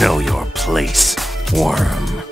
Know your place, worm.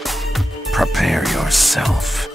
Prepare yourself.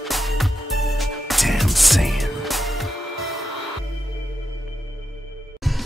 Damn Saiyan.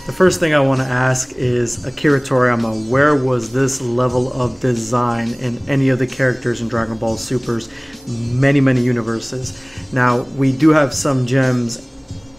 The first thing I want to ask is Akira Toriyama, where was this level of design in any of the characters in Dragon Ball Super's many, many universes? Now, we do have some gems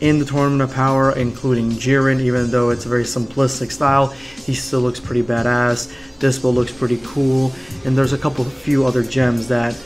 in the Tournament of Power, including Jiren, even though it's a very simplistic style, he still looks pretty badass. Dyspo looks pretty cool, and there's a couple few other gems that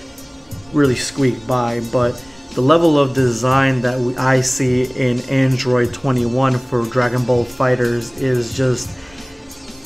really squeak by, but the level of design that I see in Android 21 for Dragon Ball FighterZ is just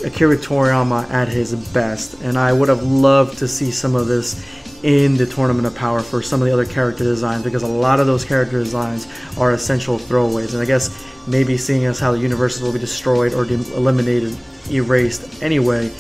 Akira Toriyama at his best, and I would have loved to see some of this in the Tournament of Power for some of the other character designs because a lot of those character designs are essential throwaways. And I guess maybe seeing as how the universes will be destroyed or eliminated, erased anyway,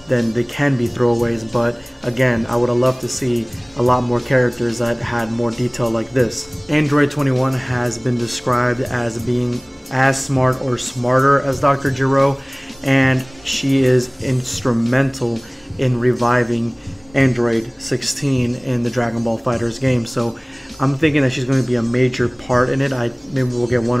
then they can be throwaways. But again, I would have loved to see a lot more characters that had more detail like this. Android 21 has been described as being as smart or smarter as Dr. Gero, and she is instrumental in reviving Android 16 in the Dragon Ball FighterZ game. So I'm thinking that she's going to be a major part in it. I maybe we'll get one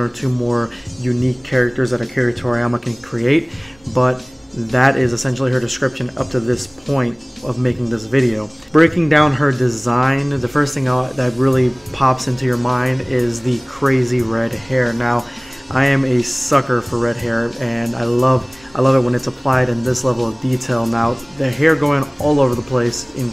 or two more unique characters that Akira Toriyama can create, but that is essentially her description up to this point of making this video. Breaking down her design, the first thing that really pops into your mind is the crazy red hair. Now, I am a sucker for red hair and I love I love it when it's applied in this level of detail. Now, the hair going all over the place in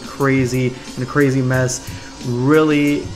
crazy, in a crazy mess really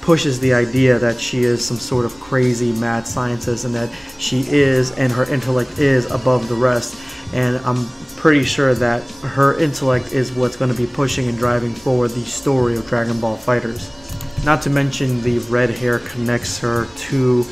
pushes the idea that she is some sort of crazy mad scientist and that she is and her intellect is above the rest. And I'm pretty sure that her intellect is what's going to be pushing and driving forward the story of Dragon Ball FighterZ. Not to mention the red hair connects her to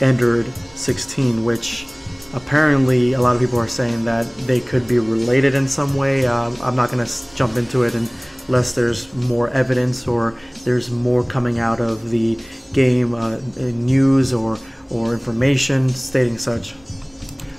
Android 16, which apparently a lot of people are saying that they could be related in some way. Uh, I'm not going to jump into it unless there's more evidence or there's more coming out of the game uh, news or, or information stating such.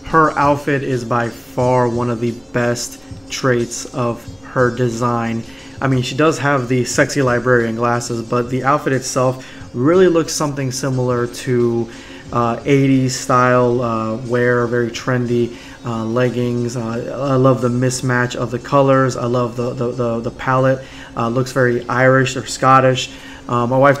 Her outfit is by far one of the best traits of her design. I mean, she does have the sexy librarian glasses, but the outfit itself really looks something similar to uh, 80s style uh, wear, very trendy uh, leggings. Uh, I love the mismatch of the colors. I love the, the, the, the palette. Uh, looks very Irish or Scottish. Uh, my wife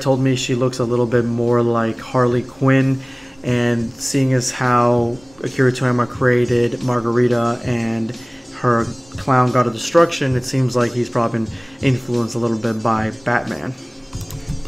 told me she looks a little bit more like Harley Quinn. And seeing as how Akira Toriyama created Marcarita and her clown god of destruction, it seems like he's probably been influenced a little bit by Batman.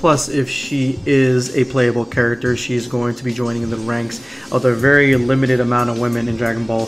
Plus, if she is a playable character, she's going to be joining the ranks of the very limited amount of women in Dragon Ball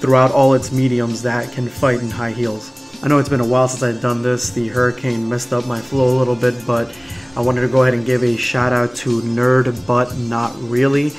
throughout all its mediums that can fight in high heels. I know it's been a while since I've done this. The hurricane messed up my flow a little bit, but I wanted to go ahead and give a shout out to Nerd But Not Really.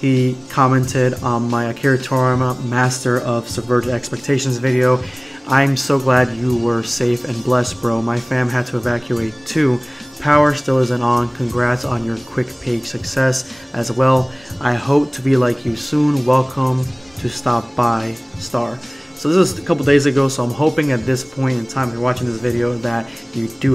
He commented on my Akira Toriyama Master of Subverted Expectations video. I'm so glad you were safe and blessed, bro. My fam had to evacuate too. Power still isn't on. Congrats on your quick page success as well. I hope to be like you soon. Welcome to stop by, Star. So this is a couple days ago, so I'm hoping at this point in time, if you're watching this video, that you do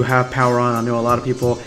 have power on. I know a lot of people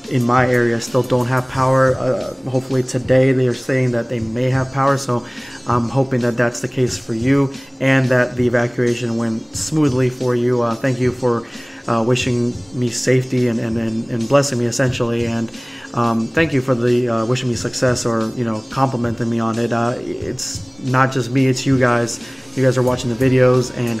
in my area still don't have power. Uh, hopefully today they are saying that they may have power, so I'm hoping that that's the case for you and that the evacuation went smoothly for you. Uh, thank you for uh, wishing me safety and, and, and, and, blessing me essentially. And um, thank you for the uh, wishing me success or you know complimenting me on it. Uh, it's not just me; it's you guys. You guys are watching the videos and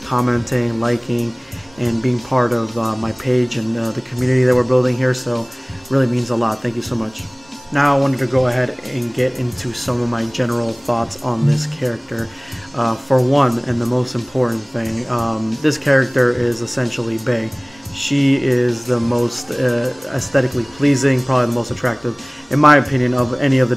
commenting, liking, and being part of uh, my page and uh, the community that we're building here. So, really means a lot. Thank you so much. Now, I wanted to go ahead and get into some of my general thoughts on this character. Uh, for one, and the most important thing, um, this character is essentially Bae. She is the most uh, aesthetically pleasing, probably the most attractive, in my opinion, of any of the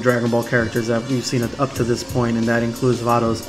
Dragon Ball characters that we've seen up to this point, and that includes Vados.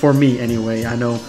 For me, anyway, I know,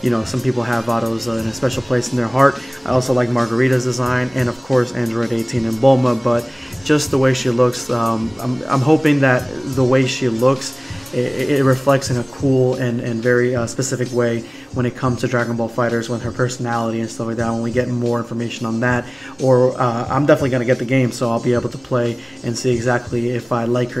you know, some people have Vados in a special place in their heart. I also like Marcarita's design, and of course, Android 18 and Bulma, but just the way she looks, um, I'm, I'm hoping that the way she looks it, it reflects in a cool and, and very uh, specific way when it comes to Dragon Ball FighterZ with her personality and stuff like that. When we get more information on that, or uh, I'm definitely gonna get the game, so I'll be able to play and see exactly if I like her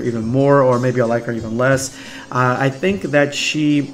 even more, or maybe I like her even less. Uh, I think that she,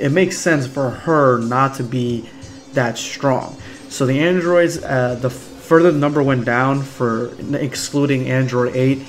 it makes sense for her not to be that strong. So the androids, uh, the further the number went down for excluding Android 8,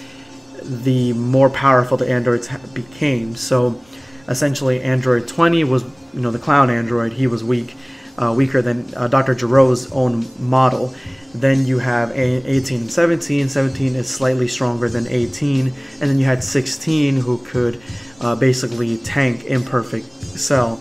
the more powerful the androids became. So essentially, Android 20 was, you know, the clown android. He was weak, uh, weaker than uh, Dr. Gero's own model. Then you have 18 and 17. 17 is slightly stronger than 18, and then you had 16 who could uh, basically tank imperfect cell,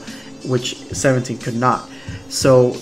which 17 could not. So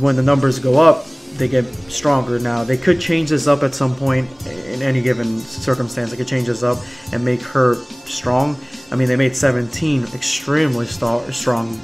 when the numbers go up, they get stronger. Now they could change this up at some point in any given circumstance. They could change this up and make her strong. I mean, they made 17 extremely strong,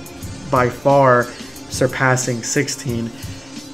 by far surpassing 16,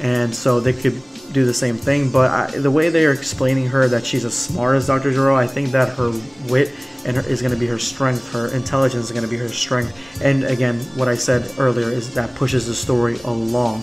and so they could do the same thing. But I, the way they are explaining her that she's as smart as Dr. Gero, I think that her wit and her, is going to be her strength. Her intelligence is going to be her strength. And again, what I said earlier is that pushes the story along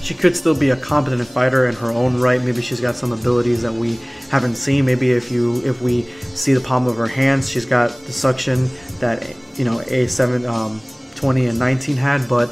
she could still be a competent fighter in her own right. Maybe she's got some abilities that we haven't seen. Maybe if you if we see the palm of her hands, she's got the suction that you know A7, um, 20, and 19 had. But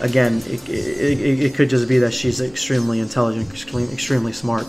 again, it, it, it could just be that she's extremely intelligent, extremely smart.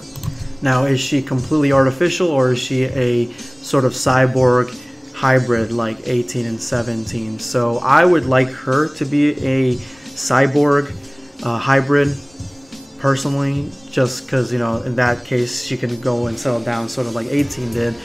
Now, is she completely artificial or is she a sort of cyborg hybrid like 18 and 17? So I would like her to be a cyborg uh, hybrid personally, just because you know in that case she can go and settle down, sort of like 18 did.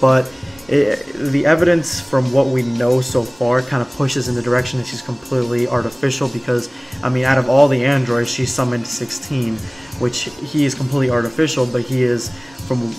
But it, the evidence from what we know so far kind of pushes in the direction that she's completely artificial. Because I mean, out of all the androids, she summoned 16, which he is completely artificial, but he is from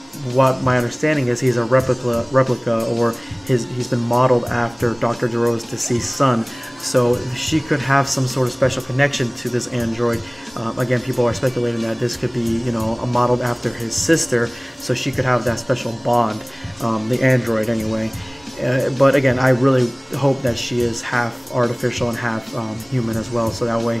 what my understanding is he's a replica replica or his he's been modeled after Dr. Gero's deceased son. So she could have some sort of special connection to this android. Um, again, people are speculating that this could be, you know, a modeled after his sister, so she could have that special bond, um, the android anyway. Uh, but again, I really hope that she is half artificial and half um, human as well, so that way,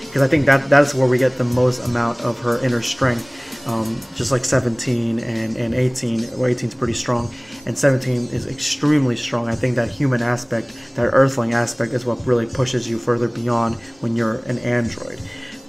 because I think that that's where we get the most amount of her inner strength um, just like 17 and, and 18. Well, 18 is pretty strong, and 17 is extremely strong. I think that human aspect, that earthling aspect, is what really pushes you further beyond when you're an android.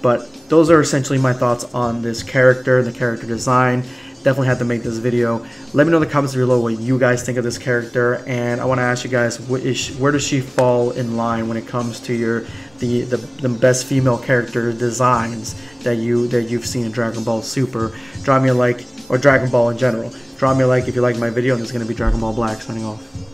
But those are essentially my thoughts on this character, the character design. Definitely had to make this video. Let me know in the comments below what you guys think of this character, and I want to ask you guys, where does she fall in line when it comes to your the, the, the best female character designs that you that you've seen in Dragon Ball Super. Drop me a like or Dragon Ball in general. Drop me a like if you like my video, and it's gonna be Dragon Ball Black signing off.